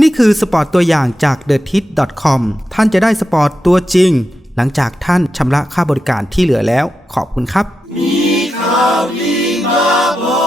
นี่คือสปอร์ตตัวอย่างจาก t h e t i t c o m ท่านจะได้สปอร์ตตัวจริง หลังจากท่านชำระค่าบริการที่เหลือแล้ว ขอบคุณครับ มีข่าวดีมาบอ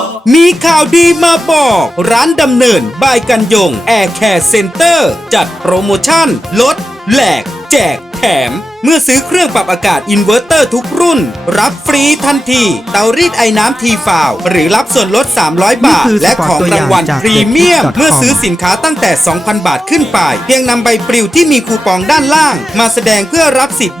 ก มีข่าวดีมาบอก ร้านดำเนินบายกันยงแอร์แคร์เซ็นเตอร์จัดโปรโมชั่น ลดแหลก แจกแถม เมื่อซื้อเครื่องปรับอากาศอินเวอร์เตอร์ทุกรุ่น รับฟรีทันที เตารีดไอ้น้ำทีฟาว หรือรับส่วนลด 300 บาทนี่คือและของรางวัลสปอร์ตตัวอย่างจากพรีเมียม TheTip.com เมื่อซื้อสินค้าตั้งแต่ 2,000 บาทขึ้นไป เพียงนำใบปลิวที่มีคูปองด้านล่าง มาแสดงเพื่อรับสิทธิ์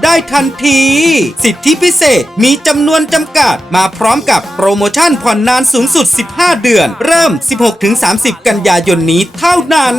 ได้ทันที สิทธิพิเศษมีจำนวนจำกัด มาพร้อมกับโปรโมชั่นผ่อนนานสูงสุด 15 เดือน เริ่ม 16-30 กันยายนนี้เท่านั้น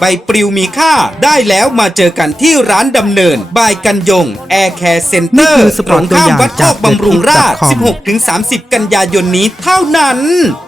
ใบปลิวมีค่า ได้แล้วมาเจอกันที่ร้านดำเนิน บายกันยง Air Care นี่ Center คือสปตอรร์ตงตัวข้ามอย่างวัดโคจากกบำรุงราษฎร์ TheTip.com 16-30 กันยายนนี้เท่านั้น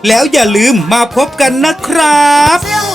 แล้วอย่าลืมมาพบกันนะครับเสียง